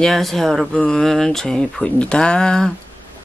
안녕하세요 여러분 제이포입니다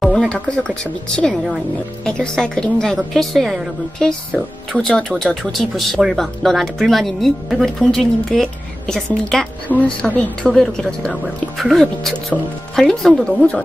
오늘 다크서클 진짜 미치게 내려와 있네. 애교살 그림자 이거 필수예요, 여러분. 필수. 조져, 조져, 조지부시. 뭘 봐. 너 나한테 불만 있니? 얼굴이 공주님들 미셨습니까? 속눈썹이 두 배로 길어지더라고요. 이거 블러셔 미쳤죠? 발림성도 너무 좋아.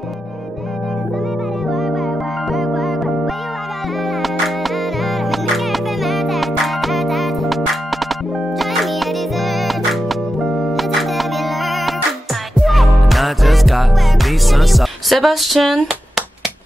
세바스찬.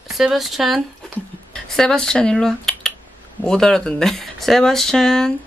세바스찬. 세바스찬 일로와. 못 알아듣네. 세바스찬.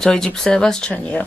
저희 집 세바스찬이에요.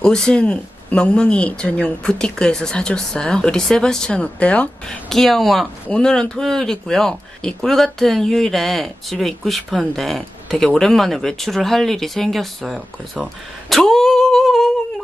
옷은 멍멍이 전용 부티크에서 사줬어요. 우리 세바스찬 어때요? 귀여워. 오늘은 토요일이고요. 이 꿀같은 휴일에 집에 있고 싶었는데 되게 오랜만에 외출을 할 일이 생겼어요. 그래서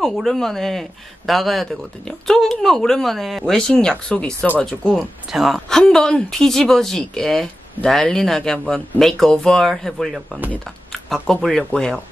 정말 오랜만에 나가야 되거든요. 정말 오랜만에 외식 약속이 있어가지고 제가 한번 뒤집어지게 난리나게 한번 makeover 해보려고 합니다. 바꿔보려고 해요.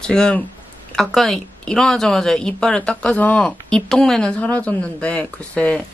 지금 아까 이- 일어나자마자 이빨을 닦아서 입똥내는 사라졌는데 글쎄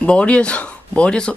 머리에서 머리에서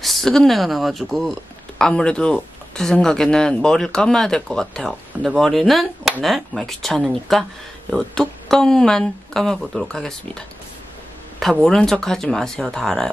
쓰근내가 나가지고 아무래도 제 생각에는 머리를 감아야 될 것 같아요. 근데 머리는 오늘 정말 귀찮으니까 이 뚜껑만 감아보도록 하겠습니다. 다 모르는 척 하지 마세요. 다 알아요.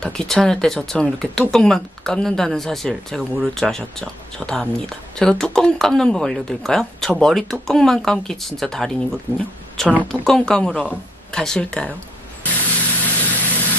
다 귀찮을 때 저처럼 이렇게 뚜껑만 감는다는 사실 제가 모를 줄 아셨죠? 저 다 압니다. 제가 뚜껑 감는 법 알려드릴까요? 저 머리 뚜껑만 감기 진짜 달인이거든요. 저랑 뚜껑 감으러 가실까요?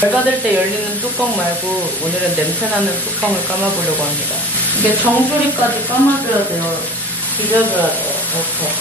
열 받을 때 열리는 뚜껑 말고 오늘은 냄새나는 뚜껑을 감아보려고 합니다. 이게 정수리까지 감아줘야 돼요. 비벼줘야 돼요. 이렇게.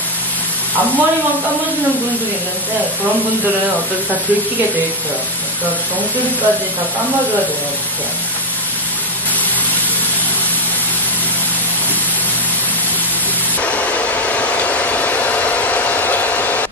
앞머리만 감으시는 분들이 있는데 그런 분들은 어차피 다 들키게 돼 있어요. 그러니까 정수리까지 다 감아줘야 돼요. 이렇게.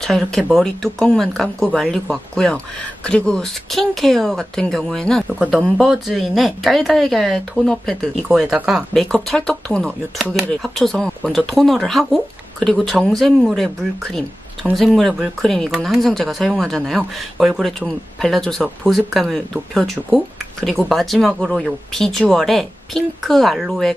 자 이렇게 머리 뚜껑만 감고 말리고 왔고요. 그리고 스킨케어 같은 경우에는 이거 넘버즈인의 깔달걀 토너 패드 이거에다가 메이크업 찰떡 토너 이 두 개를 합쳐서 먼저 토너를 하고 그리고 정샘물의 물크림 정샘물의 물크림 이건 항상 제가 사용하잖아요. 얼굴에 좀 발라줘서 보습감을 높여주고 그리고 마지막으로 이 비주얼의 핑크 알로에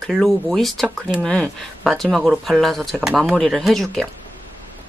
glow moisture 크림을 마지막으로 발라서 제가 마무리를 해줄게요.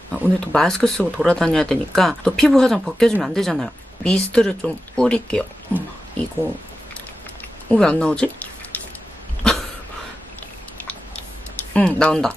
아, 오늘 또 마스크 쓰고 돌아다녀야 되니까 또 피부 화장 벗겨지면 안 되잖아요. 미스트를 좀 뿌릴게요. 음, 이거 어, 왜 안 나오지? 응 나온다.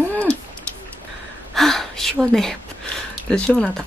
음, 하, 시원해. 진짜 시원하다.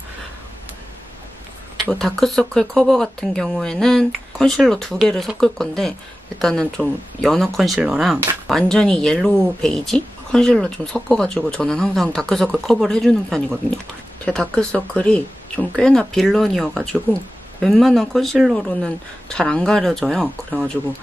이 다크서클 커버 같은 경우에는 컨실러 두 개를 섞을 건데 일단은 좀 연어 컨실러랑 완전히 yellow 베이지 컨실러 좀 섞어가지고 저는 항상 다크서클 커버를 해주는 편이거든요. 제 다크서클이 좀 꽤나 빌런이어가지고 웬만한 컨실러로는 잘 안 가려져요. 그래가지고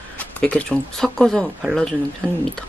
이렇게 좀 섞어서 발라주는 편입니다.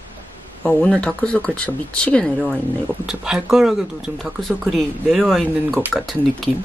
와, 오늘 다크서클 진짜 미치게 내려와 있네. 이거 진짜 발가락에도 좀 다크서클이 내려와 있는 것 같은 느낌?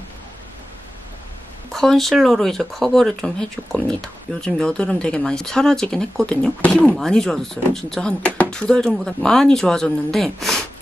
컨실러로 이제 커버를 좀 해줄 겁니다. 요즘 여드름 되게 많이 사라지긴 했거든요. 피부 많이 좋아졌어요. 진짜 한 두 달 전보다 많이 좋아졌는데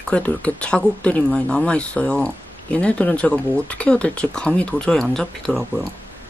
그래도 이렇게 자국들이 많이 남아있어요. 얘네들은 제가 뭐 어떻게 해야 될지 감이 도저히 안 잡히더라고요.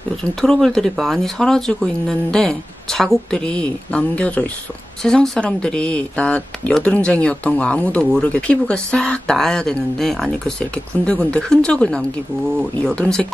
요즘 트러블들이 많이 사라지고 있는데 자국들이 남겨져 있어. 세상 사람들이 나 여드름쟁이였던 거 아무도 모르게 피부가 싹 나아야 되는데 아니 글쎄 이렇게 군데군데 흔적을 남기고 이 여드름색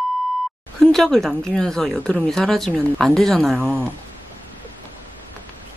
흔적을 남기면서 여드름이 사라지면 안 되잖아요.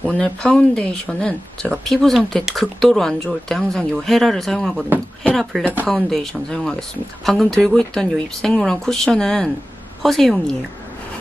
오늘 파운데이션은 제가 피부 상태 극도로 안 좋을 때 항상 이 헤라를 사용하거든요. 헤라 블랙 파운데이션 사용하겠습니다. 방금 들고 있던 이 입생로랑 쿠션은 허세용이에요.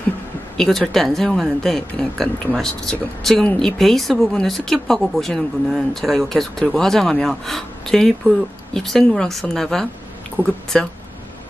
이거 절대 안 사용하는데 그냥 약간 좀 아시죠 지금 지금 이 베이스 부분을 skip하고 보시는 분은 제가 이거 계속 들고 화장하면 제이포 입생로랑 썼나봐 고급져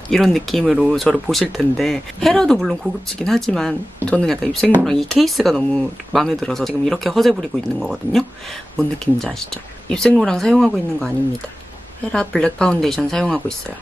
이런 느낌으로 저를 보실 텐데 헤라도 물론 고급지긴 하지만 저는 약간 입생로랑 이 케이스가 너무 마음에 들어서 지금 이렇게 허세 부리고 있는 거거든요. 뭔 느낌인지 아시죠? 입생로랑 사용하고 있는 거 아닙니다. 헤라 블랙 파운데이션 사용하고 있어요.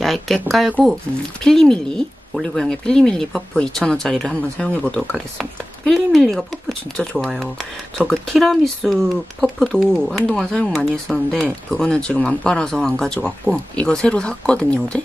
얇게 깔고 음, 필리밀리 올리브영의 필리밀리 퍼프 2,000원짜리를 한번 사용해보도록 하겠습니다. 필리밀리가 퍼프 진짜 좋아요. 저 그 티라미수 퍼프도 한동안 사용 많이 했었는데 그거는 지금 안 빨아서 안 가지고 왔고 이거 새로 샀거든요, 어제?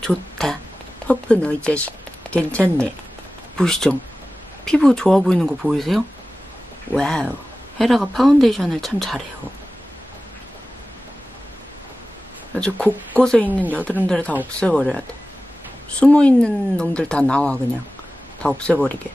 좋다. 퍼프 너 이 자식. 괜찮네. 보시죠. 피부 좋아 보이는 거 보이세요? 와우. 헤라가 파운데이션을 참 잘해요. 아주 곳곳에 있는 여드름들을 다 없애버려야 돼. 숨어 있는 놈들 다 나와 그냥. 다 없애버리게.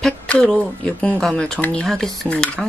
팩트로 유분감을 정리하겠습니다.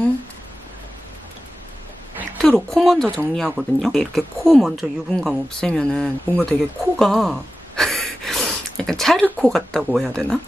팩트로 코 먼저 정리하거든요. 이렇게 코 먼저 유분감 없애면은 뭔가 되게 코가 약간 찰흙 코 같다고 해야 되나?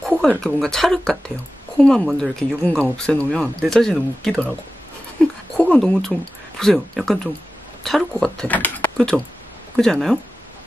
코가 이렇게 뭔가 찰흙 같아요. 코만 먼저 이렇게 유분감 없애놓으면 내 너무 웃기더라고. 코가 너무 좀 보세요. 약간 좀 찰흙 코 같아. 그죠? 그지 않아요?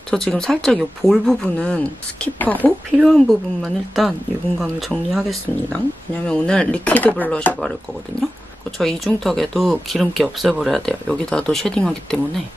저 지금 살짝 이 볼 부분은 skip하고 필요한 부분만 일단 유분감을 정리하겠습니다. 왜냐면 오늘 liquid blusher 바를 거거든요. 저 이중턱에도 기름기 없애버려야 돼요. 여기다도 shading하기 때문에.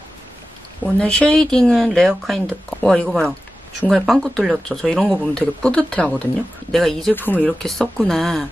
오늘 shading은 레어카인드 거. 와 이거 봐요. 중간에 빵꾸 뚫렸죠? 저 이런 거 보면 되게 뿌듯해 하거든요. 내가 이 제품을 이렇게 썼구나.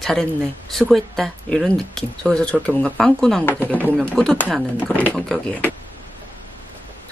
잘했네. 수고했다. 이런 느낌. 저기서 저렇게 뭔가 빵꾸 난 거 되게 보면 뿌듯해하는 그런 성격이에요.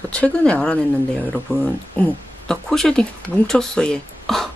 저 최근에 알아냈는데요, 여러분. 어머, 나 코 shading 뭉쳤어, 얘. 아,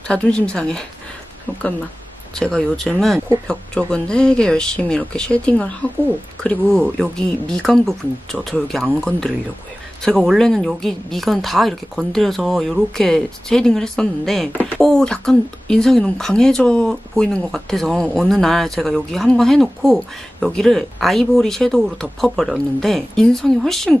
자존심 상해. 잠깐만. 제가 요즘은 코 벽 쪽은 되게 열심히 이렇게 shading을 하고 그리고 여기 미간 부분 있죠? 저 여기 안 건드리려고 해요. 제가 원래는 여기 미간 다 이렇게 건드려서 이렇게 shading을 했었는데 어 약간 인상이 너무 강해져 보이는 것 같아서 어느 날 제가 여기 한번 해놓고 여기를 아이보리 섀도우로 덮어버렸는데 인상이 훨씬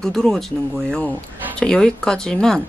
부드러워지는 거예요. 자, 여기까지만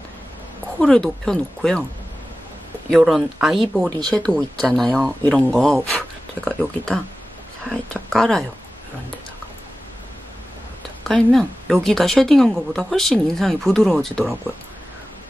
코를 높여놓고요. 이런 아이보리 섀도우 있잖아요. 이런 거 제가 여기다 살짝 깔아요. 이런 데다가. 깔면 여기다 쉐딩한 것보다 훨씬 인상이 부드러워지더라고요.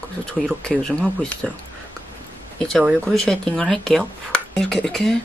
그래서 저 이렇게 요즘 하고 있어요. 이제 얼굴 shading을 할게요. 이렇게 이렇게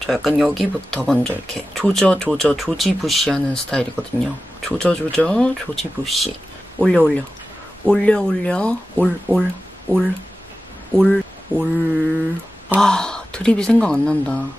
저 약간 여기부터 먼저 이렇게 조져 조져 조지부시 하는 스타일이거든요. 조져 조져 조지부시 올려 올려 올려 올려 올 올 올 올, 올. 아, 드립이 생각 안 난다.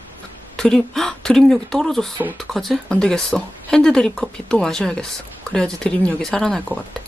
드립, 헉, 드립력이 떨어졌어. 어떡하지? 안 되겠어. 핸드 드립 커피 또 마셔야겠어. 그래야지 드립력이 살아날 것 같아.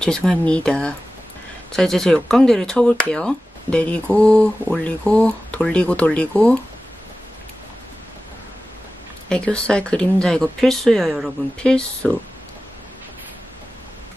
죄송합니다. 자, 이제 제 역광대를 쳐볼게요. 내리고, 올리고, 돌리고, 돌리고. 애교살 그림자 이거 필수예요, 여러분. 필수.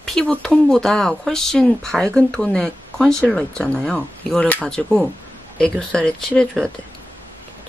피부 톤보다 훨씬 밝은 톤의 컨실러 있잖아요. 이거를 가지고 애교살에 칠해줘야 돼.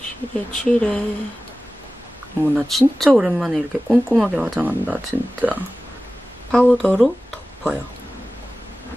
칠해, 칠해. 어머, 나 진짜 오랜만에 이렇게 꼼꼼하게 화장한다, 진짜. 파우더로 덮어요.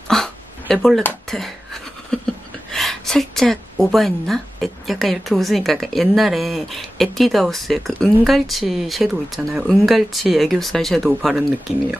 아, 애벌레 같아. 살짝 오버했나? 약간 이렇게 웃으니까 약간 옛날에 에뛰드하우스의 그 은갈치 섀도우 있잖아요. 은갈치 애교살 섀도우 바른 느낌이에요.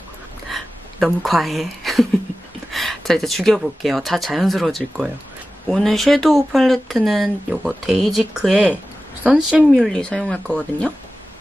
너무 과해. 자, 이제 죽여볼게요. 다 자연스러워질 거예요. 오늘 섀도우 팔레트는 이거 데이지크의 선셋 뮬리 사용할 거거든요.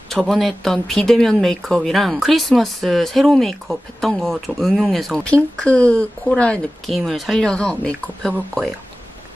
저번에 했던 비대면 메이크업이랑 크리스마스 솔로 메이크업 했던 거 좀 응용해서 핑크 coral 느낌을 살려서 메이크업 해볼 거예요.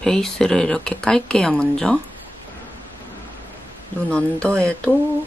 베이스를 이렇게 깔게요, 먼저. 눈 언더에도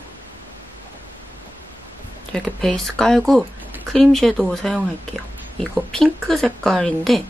이렇게 베이스 깔고 크림 섀도우 사용할게요. 이거 핑크 색깔인데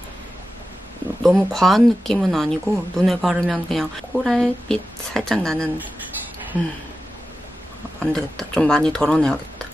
너무 과한 느낌은 아니고 눈에 바르면 그냥 coral빛 살짝 나는 음, 안 되겠다. 좀 많이 덜어내야겠다.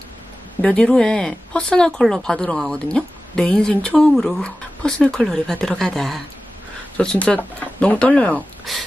몇 일 후에 퍼스널 컬러 받으러 가거든요? 내 인생 처음으로 퍼스널 컬러 를 받으러 가다. 저 진짜 너무 떨려요.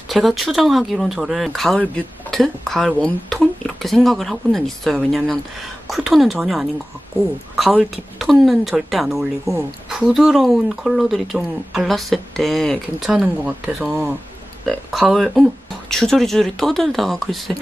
제가 추정하기론 저를 가을 mute, 가을 웜톤 이렇게 생각을 하고는 있어요. 왜냐면 쿨톤은 전혀 아닌 것 같고 가을 딥톤은 절대 안 어울리고 부드러운 컬러들이 좀 발랐을 때 괜찮은 것 같아서 네, 가을 어머 주저리 주저리 떠들다가 글쎄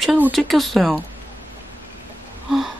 섀도우 찍혔어요.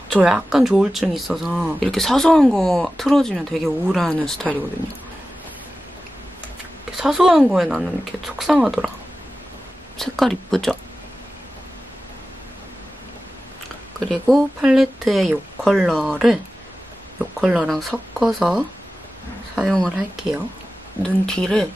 저 약간 조울증이 있어서 이렇게 사소한 거 틀어지면 되게 우울해하는 스타일이거든요. 사소한 거에 나는 이렇게 속상하더라. 색깔 이쁘죠? 그리고 팔레트의 이 컬러를 이 컬러랑 섞어서 사용을 할게요. 눈 뒤를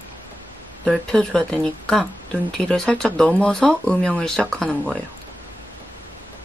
넓혀줘야 되니까 눈 뒤를 살짝 넘어서 음영을 시작하는 거예요.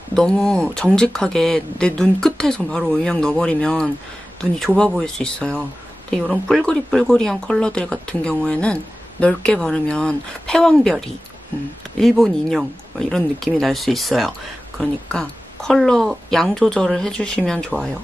너무 정직하게 내 눈 끝에서 바로 음영 넣어버리면 눈이 좁아 보일 수 있어요. 근데 이런 뿔그리 뿔그리한 컬러들 같은 경우에는 넓게 바르면 패왕별이, 음, 일본 인형 뭐 이런 느낌이 날 수 있어요. 그러니까 컬러 양 조절을 해주시면 좋아요.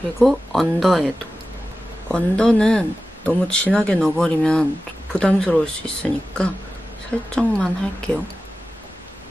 그리고 언더에도. 언더는 너무 진하게 넣어버리면 좀 부담스러울 수 있으니까 살짝만 할게요.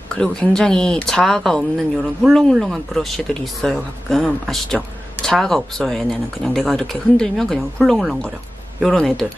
그리고 굉장히 자아가 없는 이런 훌렁훌렁한 브러쉬들이 있어요, 가끔. 아시죠? 자아가 없어요, 얘네는. 그냥 내가 이렇게 흔들면 그냥 훌렁훌렁거려. 요런 애들.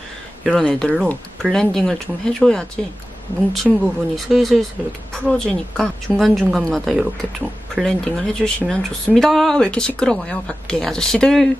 요런 애들로 블렌딩을 좀 해줘야지 뭉친 부분이 슬슬슬 이렇게 풀어지니까 중간중간마다 이렇게 좀 블렌딩을 해주시면 좋습니다. 왜 이렇게 시끄러워요, 밖에 아저씨들.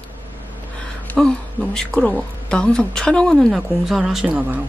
어, 너무 시끄러워. 나 항상 촬영하는 날 공사를 하시나 봐요.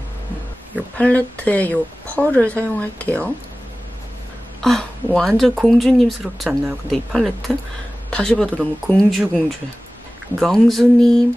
이 팔레트에 이 펄을 사용할게요. 아, 완전 공주님스럽지 않나요? 근데 이 팔레트? 다시 봐도 너무 공주 공주해. 경수님.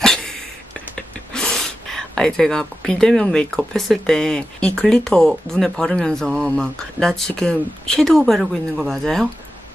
아니 제가 비대면 메이크업 했을 때 이 glitter 눈에 바르면서 막 나 지금 섀도우 바르고 있는 거 맞아요?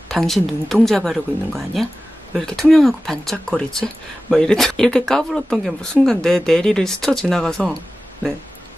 당신 눈동자 바르고 있는 거 아니야? 왜 이렇게 투명하고 반짝거리지? 막 이랬 이렇게 까불었던 게 뭐 순간 내 뇌리를 스쳐 지나가서 네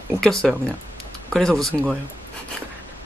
웃겼어요 그냥 그래서 웃은 거예요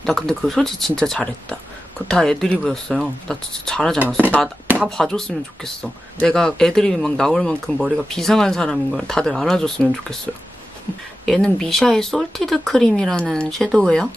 나 근데 그거 솔직히 진짜 잘했다 그거 다 애드리브였어요 나 진짜 잘하지 않았어 나 다 봐줬으면 좋겠어 내가 애드립이 막 나올 만큼 머리가 비상한 사람인 걸 다들 알아줬으면 좋겠어요 얘는 미샤의 솔티드 크림이라는 섀도우예요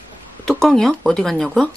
뚜껑이요? 어디 갔냐고요?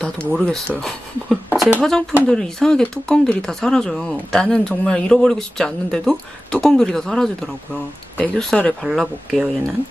나도 모르겠어요. 제 화장품들은 이상하게 뚜껑들이 다 사라져요. 나는 정말 잃어버리고 싶지 않는데도 뚜껑들이 다 사라지더라고요. 애교살에 발라볼게요, 얘는.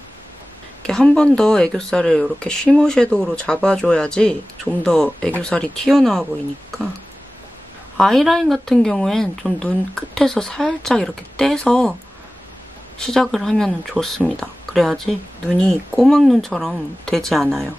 이렇게 한 번 더 애교살을 이렇게 쉬머 섀도우로 잡아줘야지 좀 더 애교살이 튀어나와 보이니까. 아이라인 같은 경우엔 좀 눈 끝에서 살짝 이렇게 떼서 시작을 하면 좋습니다. 그래야지 눈이 꼬막눈처럼 되지 않아요.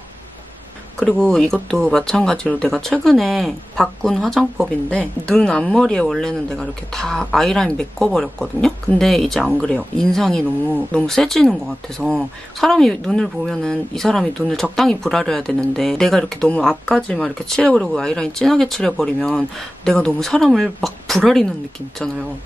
그리고 이것도 마찬가지로 내가 최근에 바꾼 화장법인데 눈 앞머리에 원래는 내가 이렇게 다 아이라인 메꿔버렸거든요? 근데 이제 안 그래요. 인상이 너무 너무 세지는 것 같아서 사람이 눈을 보면은 이 사람이 눈을 적당히 불아려야 되는데 내가 이렇게 너무 앞까지 막 이렇게 칠해버리고 아이라인 진하게 칠해버리면 내가 너무 사람을 막 불아리는 느낌 있잖아요.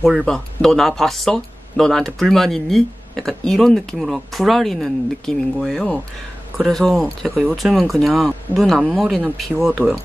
뭘 봐? 너 나 봤어? 너 나한테 불만 있니? 약간 이런 느낌으로 막 부라리는 느낌인 거예요. 그래서 제가 요즘은 그냥 눈 앞머리는 비워둬요.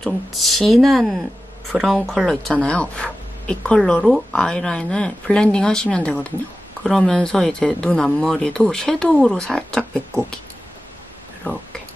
좀 진한 브라운 컬러 있잖아요. 이 컬러로 아이라인을 블렌딩 하시면 되거든요. 그러면서 이제 눈 앞머리도 섀도우로 살짝 메꾸기. 이렇게.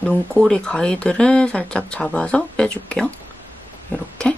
눈꼬리 가이드를 살짝 잡아서 빼줄게요. 이렇게.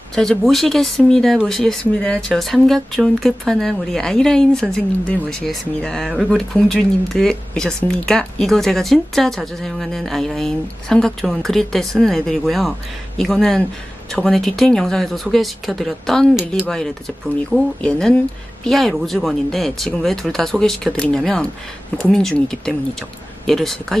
자 이제 모시겠습니다. 모시겠습니다. 저 삼각존 끝판왕 우리 아이라인 선생님들 모시겠습니다. 우리 공주님들 오셨습니까? 이거 제가 진짜 자주 사용하는 아이라인 삼각존 그릴 때 쓰는 애들이고요. 이거는 저번에 뒤탱 영상에서 소개시켜드렸던 릴리바이 레드 제품이고 얘는 삐아의 로즈번인데 지금 왜 둘 다 소개시켜드리냐면 고민 중이기 때문이죠. 얘를 쓸까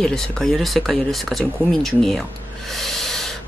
얘를 쓸까 얘를 쓸까 얘를 쓸까 지금 고민 중이에요.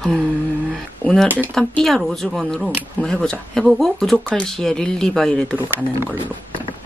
음, 오늘 일단 삐아 로즈번으로 한번 해보자. 해보고 부족할 시에 릴리바이 레드로 가는 걸로.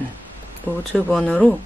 음. 로즈번으로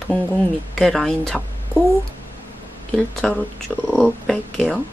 동공 밑에 라인 잡고 일자로 쭉 뺄게요.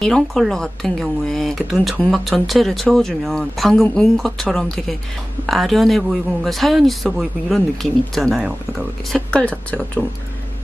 이런 컬러 같은 경우에 눈 점막 전체를 채워주면 방금 운 것처럼 되게 아련해 보이고 뭔가 사연 있어 보이고 이런 느낌 있잖아요. 그러니까 색깔 자체가 좀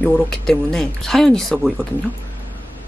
요렇기 때문에 사연 있어 보이거든요.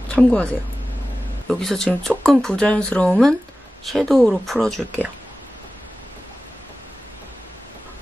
참고하세요. 여기서 지금 조금 부자연스러움은 섀도우로 풀어줄게요.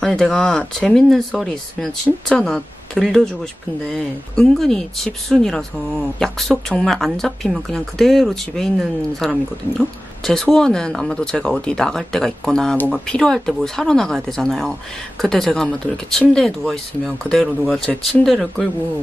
아니 내가 재밌는 썰이 있으면 진짜 나 들려주고 싶은데 은근히 집순이라서 약속 정말 안 잡히면 그냥 그대로 집에 있는 사람이거든요. 제 소원은 아마도 제가 어디 나갈 때가 있거나 뭔가 필요할 때 뭘 사러 나가야 되잖아요. 그때 제가 아마도 이렇게 침대에 누워있으면 그대로 누가 제 침대를 끌고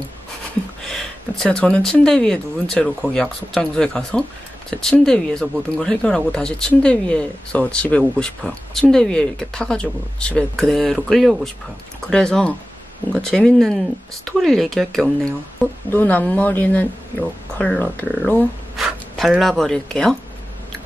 제가 저는 침대 위에 누운 채로 거기 약속 장소에 가서 제 침대 위에서 모든 걸 해결하고 다시 침대 위에서 집에 오고 싶어요. 침대 위에 이렇게 타가지고 집에 그대로 끌려오고 싶어요. 그래서 뭔가 재밌는 스토리를 얘기할 게 없네요. 눈 앞머리는 이 컬러들로 발라버릴게요.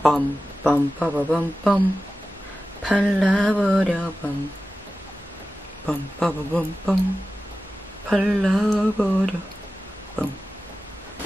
빰, 빰, 빠바밤, 빰. 발라버려 밤 빰빠바밤빰 발라버려 빰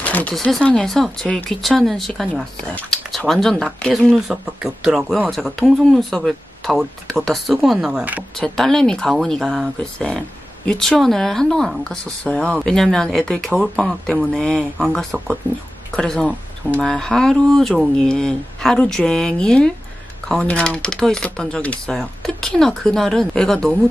자, 이제 세상에서 제일 귀찮은 시간이 왔어요. 자, 완전 낱개 속눈썹밖에 없더라고요. 제가 통속눈썹을 다 어- 어디다 쓰고 왔나 봐요. 제 딸내미 가온이가 글쎄 유치원을 한동안 안 갔었어요. 왜냐면 애들 겨울방학 때문에 안 갔었거든요. 그래서 정말 하루 종일, 하루 종일 가온이랑 붙어 있었던 적이 있어요. 특히나 그날은 애가 너무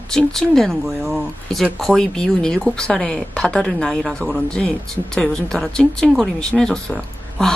찡찡대는 거예요. 이제 거의 미운 7살에 다다를 나이라서 그런지 진짜 요즘 따라 찡찡거림이 심해졌어요. 와.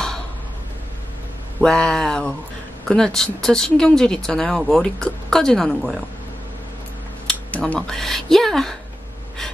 와우. 그날 진짜 신경질 있잖아요. 머리 끝까지 나는 거예요. 내가 막, 야!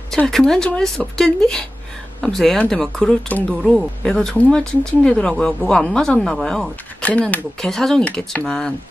제발 그만 좀 할 수 없겠니? 하면서 애한테 막 그럴 정도로 애가 정말 찡찡대더라고요. 뭐가 안 맞았나 봐요. 걔는 뭐 걔 사정이 있겠지만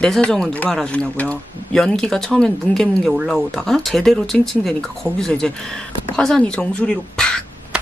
내 사정은 누가 알아주냐고요. 연기가 처음엔 뭉게뭉게 올라오다가 제대로 찡찡대니까 거기서 이제 화산이 정수리로 팍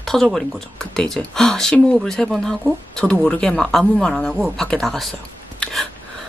터져버린 거죠. 그때 이제 하, 심호흡을 세 번 하고 저도 모르게 막 아무 말 안 하고 밖에 나갔어요.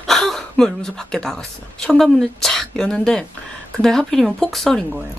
하, 막 이러면서 밖에 나갔어요. 현관문을 착 여는데 그날 하필이면 폭설인 거예요.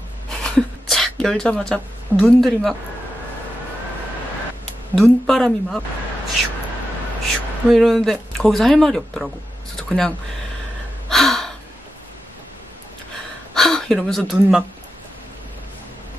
착 열자마자 눈들이 막 눈바람이 막 슉, 슉, 막 이러는데 거기서 할 말이 없더라고. 그래서 저 그냥 하, 하 이러면서 눈 막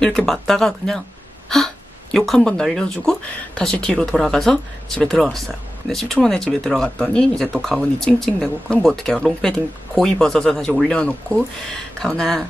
이렇게 맞다가 그냥 하, 욕 한 번 날려주고 다시 뒤로 돌아가서 집에 들어왔어요. 근데 10초 만에 집에 들어갔더니 이제 또 가온이 찡찡대고 그럼 뭐 어떡해요. 롱패딩 고이 벗어서 다시 올려놓고 가온아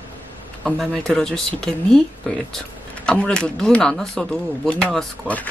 엄마 말 들어줄 수 있겠니? 또 이랬죠. 아무래도 눈 안 왔어도 못 나갔을 것 같아.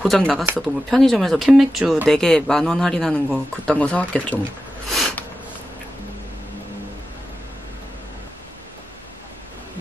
고장 나갔어도 뭐 편의점에서 캔맥주 4개 만 원 할인하는 거 그딴 거 사왔겠죠. 뭐.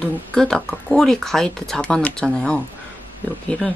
눈끝 아까 꼬리 가이드 잡아놨잖아요. 여기를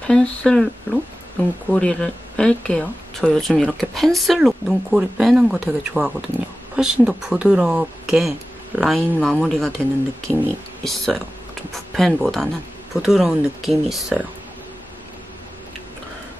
펜슬로 눈꼬리를 뺄게요. 저 요즘 이렇게 펜슬로 눈꼬리 빼는 거 되게 좋아하거든요. 훨씬 더 부드럽게 라인 마무리가 되는 느낌이 있어요. 좀 붓펜보다는 부드러운 느낌이 있어요.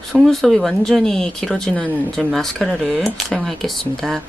속눈썹이 완전히 길어지는 이제 마스카라를 사용하겠습니다.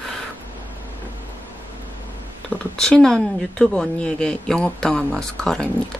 저도 친한 유튜버 언니에게 영업당한 마스카라입니다.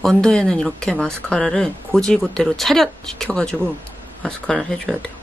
언더에는 이렇게 마스카라를 고지고대로 차렷 시켜가지고 마스카라를 해줘야 돼요.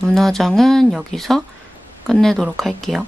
눈화장은 여기서 끝내도록 할게요.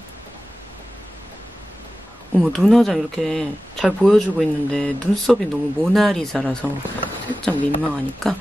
어머 눈화장 이렇게 잘 보여주고 있는데 눈썹이 너무 모나리자라서 살짝 민망하니까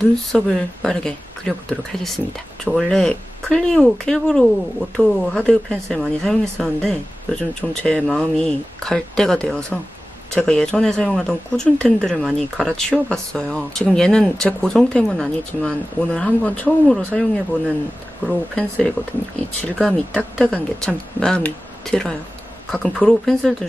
눈썹을 빠르게 그려보도록 하겠습니다. 저 원래 클리오 킬브로 오토 하드 펜슬 많이 사용했었는데 요즘 좀 제 마음이 갈대가 되어서 제가 예전에 사용하던 꾸준템들을 많이 갈아치워봤어요. 지금 얘는 제 고정템은 아니지만 오늘 한번 처음으로 사용해보는 brow pencil이거든요. 이 질감이 딱딱한 게 참 마음에 들어요. 가끔 brow pencil들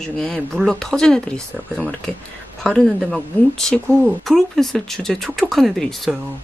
중에 물러 터진 애들이 있어요. 그래서 막 이렇게 바르는데 막 뭉치고 brow pencil 주제 촉촉한 애들이 있어요.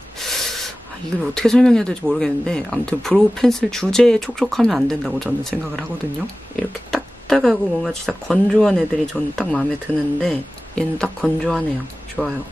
아, 이걸 어떻게 설명해야 될지 모르겠는데 아무튼 brow pencil 주제에 촉촉하면 안 된다고 저는 생각을 하거든요. 이렇게 딱딱하고 뭔가 진짜 건조한 애들이 저는 딱 마음에 드는데 얘는 딱 건조하네요. 좋아요.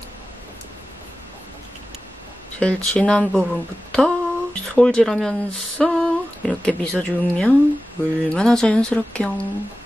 제일 진한 부분부터 솔질하면서 이렇게 미소 주면 얼마나 자연스럽게요.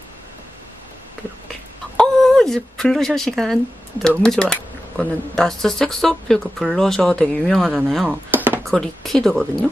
이렇게. 어 이제 블러셔 시간. 너무 좋아. 이거는 나스 섹스 어필 그 블러셔 되게 유명하잖아요. 그거 리퀴드거든요.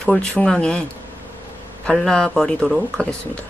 볼 중앙에 발라버리도록 하겠습니다.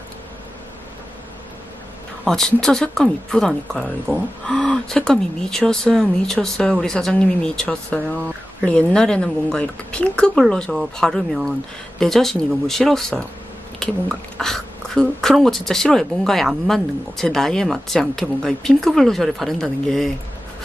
아 진짜 색감 이쁘다니까요 이거 헉, 색감이 미쳤어요 미쳤어요 우리 사장님이 미쳤어요 원래 옛날에는 뭔가 이렇게 핑크 블러셔 바르면 내 자신이 너무 싫었어요 이렇게 뭔가 아, 그 그런 거 진짜 싫어해 뭔가에 안 맞는 거 제 나이에 맞지 않게 뭔가 이 핑크 블러셔를 바른다는 게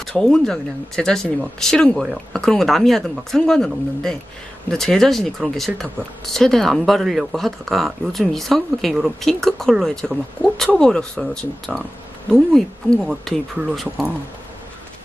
저 혼자 그냥 제 자신이 막 싫은 거예요. 아, 그런 거 남이 하든 막 상관은 없는데 근데 제 자신이 그런 게 싫다고요. 최대한 안 바르려고 하다가 요즘 이상하게 이런 핑크 컬러에 제가 막 꽂혀버렸어요, 진짜. 너무 이쁜 것 같아, 이 블러셔가.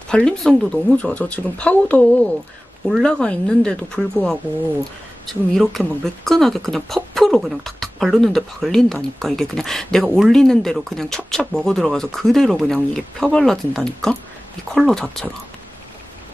발림성도 너무 좋아. 저 지금 파우더 올라가 있는데도 불구하고 지금 이렇게 막 매끈하게 그냥 퍼프로 그냥 탁탁 바르는데 발린다니까. 이게 그냥 내가 올리는 대로 그냥 찹찹 먹어 들어가서 그대로 그냥 이게 펴발라진다니까? 이 컬러 자체가.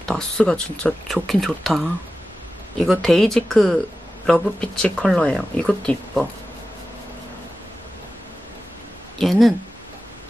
나스가 진짜 좋긴 좋다. 이거 데이지크 러브 피치 컬러예요. 이것도 이뻐. 얘는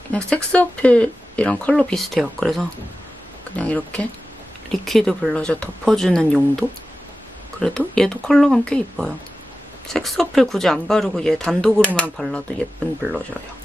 그냥 섹스 어필이랑 컬러 비슷해요. 그래서 그냥 이렇게 liquid 블러셔 덮어주는 용도? 그래도 얘도 컬러감 꽤 이뻐요. 섹스 어필 굳이 안 바르고 얘 단독으로만 발라도 예쁜 블러셔예요.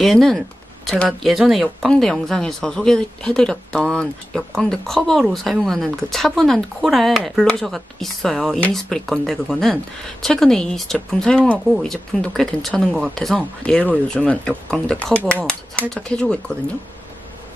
얘는 제가 예전에 역광대 영상에서 소개해드렸던 역광대 커버로 사용하는 그 차분한 코랄 블러셔가 있어요. 이니스프리 건데 그거는 최근에 이 제품 사용하고 이 제품도 꽤 괜찮은 것 같아서 얘로 요즘은 역광대 커버 살짝 해주고 있거든요.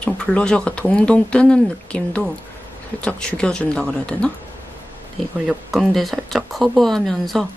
좀 블러셔가 동동 뜨는 느낌도 살짝 죽여준다 그래야 되나? 네, 이걸 역광대 살짝 커버하면서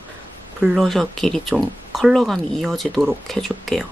블러셔끼리 좀 컬러감이 이어지도록 해줄게요.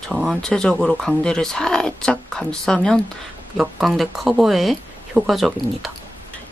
전체적으로 광대를 살짝 감싸면 역광대 커버에 효과적입니다.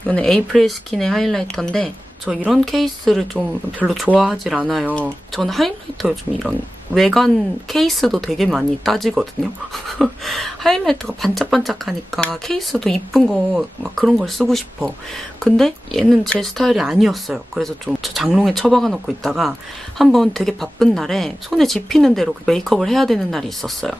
이거는 에이프릴 스킨의 하이라이터인데 저 이런 케이스를 좀 별로 좋아하질 않아요. 저는 하이라이터 요즘 이런 외관 케이스도 되게 많이 따지거든요. 하이라이터가 반짝반짝하니까 케이스도 이쁜 거 막 그런 걸 쓰고 싶어. 근데 얘는 제 스타일이 아니었어요. 그래서 좀저 장롱에 처박아 놓고 있다가 한번 되게 바쁜 날에 손에 집히는 대로 그 메이크업을 해야 되는 날이 있었어요.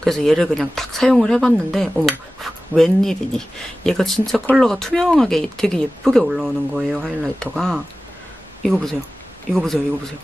그래서 얘를 그냥 탁 사용을 해봤는데 어머 웬일이니. 얘가 진짜 컬러가 투명하게 되게 예쁘게 올라오는 거예요. 하이라이터가. 이거 보세요. 이거 보세요. 이거 보세요.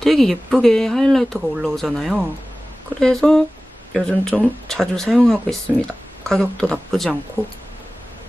되게 예쁘게 하이라이터가 올라오잖아요. 그래서 요즘 좀 자주 사용하고 있습니다. 가격도 나쁘지 않고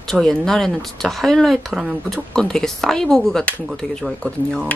저 옛날에는 진짜 하이라이터라면 무조건 되게 사이보그 같은 거 되게 좋아했거든요.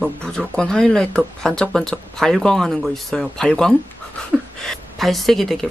막 무조건 하이라이터 반짝반짝 발광하는 거 있어요. 발광? 발색이 되게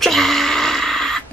쫙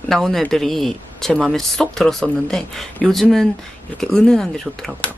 나오는 애들이 제 마음에 쏙 들었었는데 요즘은 이렇게 은은한 게 좋더라고요.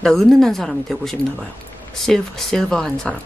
나 은은한 사람이 되고 싶나 봐요. 실버, 실버한 사람.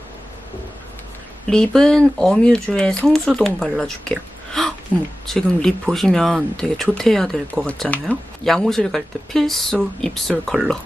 lip은 어뮤즈의 성수동 발라줄게요. 헉, 어머, 지금 lip 보시면 되게 조퇴해야 될 것 같잖아요? 양호실 갈 때 필수 입술 컬러.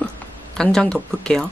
당장 덮을게요.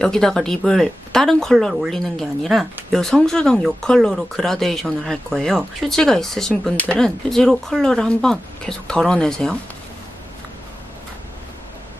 여기다가 lip을 다른 컬러를 올리는 게 아니라 이 성수동 이 컬러로 그라데이션을 할 거예요. 휴지가 있으신 분들은 휴지로 컬러를 한번 계속 덜어내세요.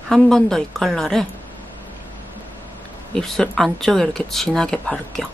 한 번 더 이 컬러를 입술 안쪽에 이렇게 진하게 바를게요.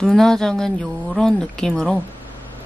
눈화장은 이런 느낌으로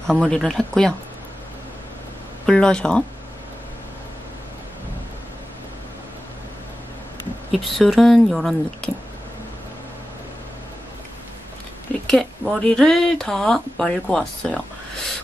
마무리를 했고요. 블러셔 입술은 이런 느낌. 이렇게 머리를 다 말고 왔어요.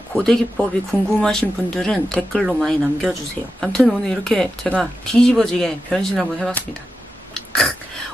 고데기법이 궁금하신 분들은 댓글로 많이 남겨주세요. 아무튼 오늘 이렇게 제가 뒤집어지게 변신을 한번 해봤습니다.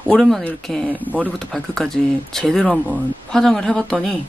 오랜만에 이렇게 머리부터 발끝까지 제대로 한번 화장을 해봤더니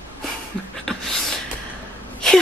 휴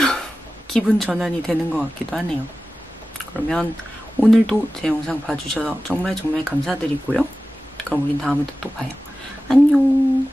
기분 전환이 되는 것 같기도 하네요. 그러면 오늘도 제 영상 봐주셔서 정말 정말 감사드리고요. 그럼 우린 다음에 또 봐요. 안녕